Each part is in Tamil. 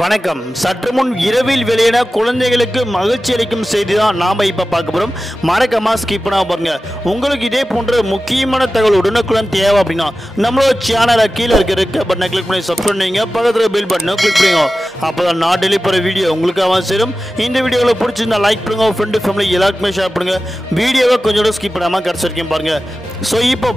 வணக்கம். சற்று முன் இரவில் வெளியின குழந்தைகளுக்கு மகிழ்ச்சி அளிக்கும் செய்தி தான் நாம் இப்போ பார்க்க போகிறோம் மறக்காம ஸ்கிப் பண்ணாமல் பாருங்க. உங்களுக்கு இதே போன்ற முக்கியமான தகவல் உடனுக்குடன் தேவை அப்படின்னா நம்மளோட சேனலை கீழே இருக்க இருக்க பட்டனை கிளிக் பண்ணி சப்ஸ்கிரைப் பண்ணிங்க. பக்கத்தில் பில் பட்டனை கிளிக் பண்ணுங்க. அப்போ தான் நான் டெலிவரி போகிற வீடியோ உங்களுக்காக சேரும் இந்த வீடியோவில் பிடிச்சிருந்தா லைக் பண்ணுங்க. ஃப்ரெண்டு ஃபேமிலி எல்லாருக்குமே ஷேர் பண்ணுங்க. வீடியோவை கொஞ்சம் ஸ்கிப் பண்ணாமல் கிடச்சிருக்கேன் பாருங்கள் பாருங்க. ஸோ இப்போ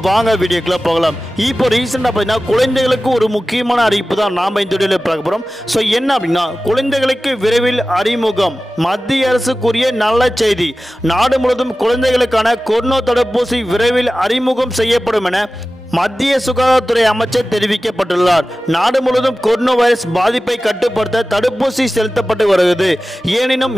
வாங்க வீடியோக்குள்ளே போகலாம். இப்போ ரீசெண்டாக பார்த்தீங்கன்னா குழந்தைகளுக்கு ஒரு முக்கியமான அறிவிப்பு தான் நாம் இந்த வீடியோவில் பார்க்க போகிறோம் ஸோ என்ன என்ன அப்படின்னா குழந்தைகளுக்கு விரைவில் அறிமுகம். மத்திய அரசு கூறிய நல்ல செய்தி. நாடு முழுவதும் குழந்தைகளுக்கான கொரோனா தடுப்பூசி விரைவில் அறிமுகம் செய்யப்படும் என மத்திய சுகாதாரத்துறை அமைச்சர் தெரிவிக்கப்பட்டுள்ளார். நாடு முழுவதும் கொரோனா வைரஸ் பாதிப்பை கட்டுப்படுத்த தடுப்பூசி செலுத்தப்பட்டு வருகிறது. எனினும்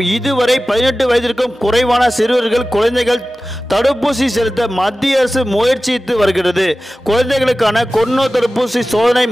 இதுவரை பதினெட்டு வயதிற்கும் குறைவான சிறுவர்கள் குழந்தைகள் தடுப்பூசி செலுத்த மத்திய அரசு முயற்சித்து வருகிறது. குழந்தைகளுக்கான கொரோனா தடுப்பூசி சோதனை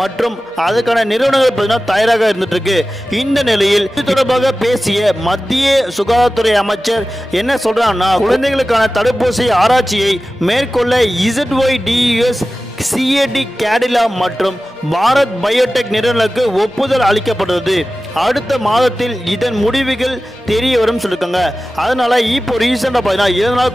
மற்றும் அதற்கான நிறுவனங்கள் பார்த்தீங்கன்னா தயாராக இருந்துட்டு இருக்கு இந்த நிலையில் இது தொடர்பாக பேசிய மத்திய சுகாதாரத்துறை அமைச்சர் என்ன சொல்றாங்கன்னா குழந்தைகளுக்கான தடுப்பூசி ஆராய்ச்சியை மேற்கொள்ள இசட்ஒய்டிஎஸ் சிஏடி கேடிலா மற்றும் பாரத் பயோடெக் நிறுவனங்களுக்கு ஒப்புதல் அளிக்கப்பட்டது அடுத்த மாதத்தில் இதன் முடிவுகள் தெரிய வரும் சொல்லியிருக்காங்க அதனால இப்போ ரீசெண்டாக பார்த்தீங்கன்னா இதனால்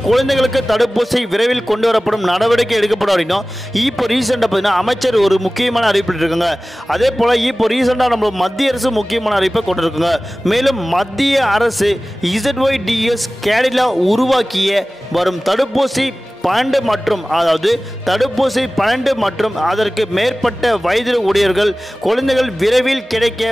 குழந்தைகளுக்கு தடுப்பூசி விரைவில் கொண்டு வரப்படும் நடவடிக்கை எடுக்கப்படும் அப்படின்னா இப்போ ரீசெண்டாக பார்த்தீங்கன்னா அமைச்சர் ஒரு முக்கியமான அறிவிப்பு இருக்காங்க அதே போல் இப்போ ரீசெண்டாக நம்ம மத்திய அரசு முக்கியமான அறிவிப்பை கொண்டிருக்குங்க மேலும் மத்திய அரசு இசட்ஒய்டிஎஸ் கேடிலா உருவாக்கிய வரும் தடுப்பூசி பன்னெண்டு மற்றும் அதாவது தடுப்பூசி பன்னெண்டு மற்றும் அதற்கு மேற்பட்ட வயது ஊழியர்கள் குழந்தைகள் விரைவில் கிடைக்க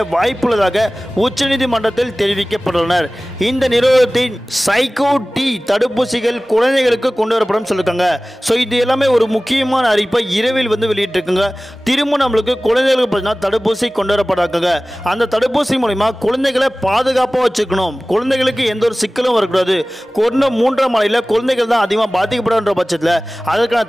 வாய்ப்புள்ளதாக உச்சநீதிமன்றத்தில் தெரிவிக்கப்பட்டுள்ளனர். இந்த நிறுவனத்தின் சைக்கோ டி தடுப்பூசிகள் குழந்தைகளுக்கு கொண்டு வரப்படும் சொல்லியிருக்காங்க. ஸோ இது எல்லாமே ஒரு முக்கியமான அறிவிப்பை இரவில் வந்து வெளியிட்டிருக்குங்க. திரும்ப நம்மளுக்கு குழந்தைகளுக்கு பார்த்தீங்கன்னா தடுப்பூசி கொண்டு வரப்படாங்க அந்த தடுப்பூசி மூலிமா குழந்தைகளை பாதுகாப்பாக வச்சுக்கணும். குழந்தைகளுக்கு எந்த ஒரு சிக்கலும் வரக்கூடாது. கொண்ட மூன்றாம் மலையில் குழந்தைகள் தான் அதிகமாக பாதிக்கப்படுற பட்சத்தில் அதற்கான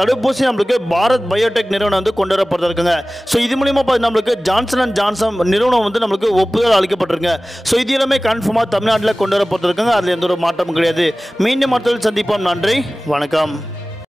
தடுப்பூசி நம்மளுக்கு பாரத் பயோடெக் நிறுவனம் வந்து கொண்டு வரப்பட்டிருக்குங்க. ஸோ இது மூலிமா பார்த்து நம்மளுக்கு ஜான்சன் அண்ட் ஜான்சன் நிறுவனம் வந்து நம்மளுக்கு ஒப்புதல் அளிக்கப்பட்டிருக்குங்க. ஸோ இது எல்லாமே கன்ஃபார்மாக தமிழ்நாட்டில் கொண்டு வரப்பட்டிருக்குங்க. அதில் எந்த ஒரு மாற்றமும் கிடையாது. மீண்டும் மற்றவர்கள் சந்திப்போம். நன்றி. வணக்கம்.